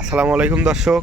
আসসালামু আলাইকুম দর্শক।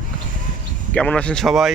কেমন আছেন সবাই?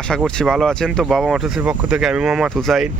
আশা করছি ভালো আছেন। তো বাবা মোটরসের পক্ষ থেকে আমি মোহাম্মদ হুসাইন।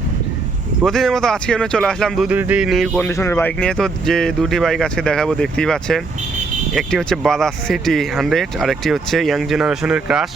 প্রতিদিনের মতো আজকে আমি চলে আসলাম দু দুটি নিউ কন্ডিশনের বাইক নিয়ে। তো যে দুটি বাইক আজকে দেখাবো, দেখতেই পাচ্ছেন। একটি হচ্ছে বাদাস সিটি হান্ড্রেড আর একটি হচ্ছে ইয়াং জেনারেশনের ক্রাশ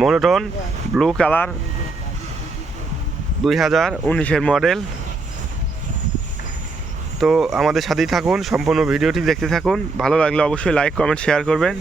মনোটন ব্লু কালার দুই হাজার উনিশের মডেল তো আমাদের সাথেই থাকুন, সম্পূর্ণ ভিডিওটি দেখতে থাকুন। ভালো লাগলে অবশ্যই লাইক কমেন্ট শেয়ার করবেন।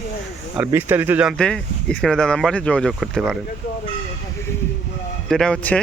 আর বিস্তারিত জানতে স্ক্রিনে দেওয়া নাম্বারে যোগাযোগ করতে পারেন। যেটা হচ্ছে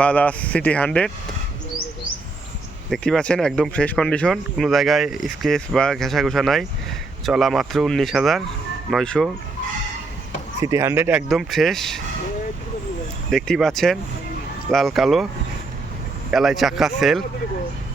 বাদাস সিটি হান্ড্রেড। দেখতে পাচ্ছেন, একদম ফ্রেশ কন্ডিশন কোনো জায়গায় স্কেচ বা ঘেঁষা ঘুষা নাই। চলা মাত্র উনিশ হাজার নয়শো। সিটি হান্ড্রেড একদম ফ্রেশ দেখতেই পাচ্ছেন, লাল কালো। এলাই চাক্কা সেল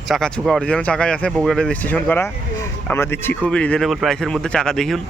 চাকা চুকা অরিজিনাল চাকাই আছে বগুড়া রেজিস্ট্রেশন করা। আমরা দিচ্ছি খুবই রিজনেবল প্রাইসের মধ্যে চাকা দেখুন।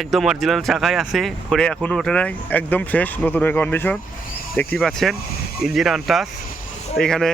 একদম অরিজিনাল চাকাই আছে, করে এখনও ওঠে নাই, একদম ফ্রেশ নতুনের কন্ডিশন দেখতেই পাচ্ছেন ইঞ্জিন আনটাস এখানে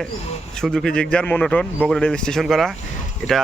Suzuki Gixxer monotone Bogura registration করা। এটা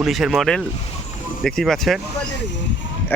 উনিশের মডেল দেখতেই পাচ্ছেন,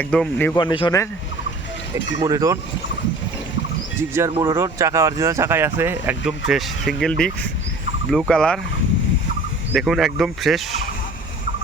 একদম নিউ কন্ডিশনের একটি মনোটন জিগজার মনোটন চাকা অরিজিনাল চাকাই আছে, একদম fresh single disc blue colour দেখুন, একদম fresh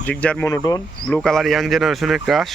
Gixxer monotone blue colour young জেনারেশনের ক্রাশ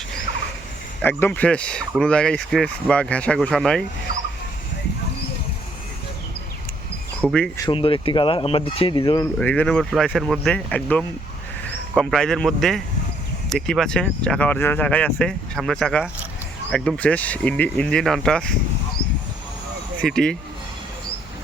একদম ফ্রেশ কোনো জায়গায় স্ক্রেচ বা ঘেঁষা ঘোষা নাই। খুবই সুন্দর একটি কালার আমরা দিচ্ছি রিজনেবল প্রাইসের মধ্যে, একদম কম প্রাইসের মধ্যে। দেখতেই পাচ্ছেন, চাকা অরিজিনাল চাকাই আছে সামনের চাকা, একদম ফ্রেশ ইঞ্জিন আনটাস সিটি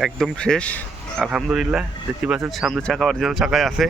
একদম ফ্রেশ আলহামদুলিল্লাহ, দেখতে পাচ্ছেন সামনের চাকা অরিজিনাল চাকায় আছে।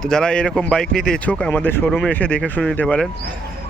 তো যারা এরকম বাইক নিতে ইচ্ছুক, আমাদের শোরুমে এসে দেখে শুনে নিতে পারেন।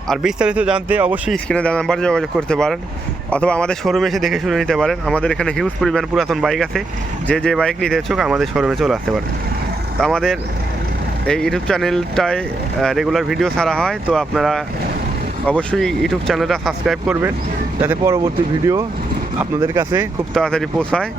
আর বিস্তারিত জানতে অবশ্যই স্ক্রিনে দেওয়া নাম্বারে যোগাযোগ করতে পারেন, অথবা আমাদের শোরুমে এসে দেখে শুনে নিতে পারেন। আমাদের এখানে হিউজ পরিমাণ পুরাতন বাইক আছে। যে যে বাইক নিতে ইচ্ছুক, আমাদের শোরুমে চলে আসতে পারেন। তো আমাদের এই ইউটিউব চ্যানেলটায় রেগুলার ভিডিও ছাড়া হয়, তো আপনারা অবশ্যই ইউটিউব চ্যানেলটা সাবস্ক্রাইব করবেন, যাতে পরবর্তী ভিডিও আপনাদের কাছে খুব তাড়াতাড়ি পৌঁছায়।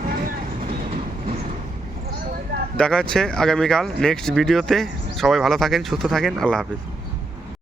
দেখা হচ্ছে আগামীকাল নেক্সট ভিডিওতে। সবাই ভালো থাকেন সুস্থ থাকেন আল্লাহ হাফিজ।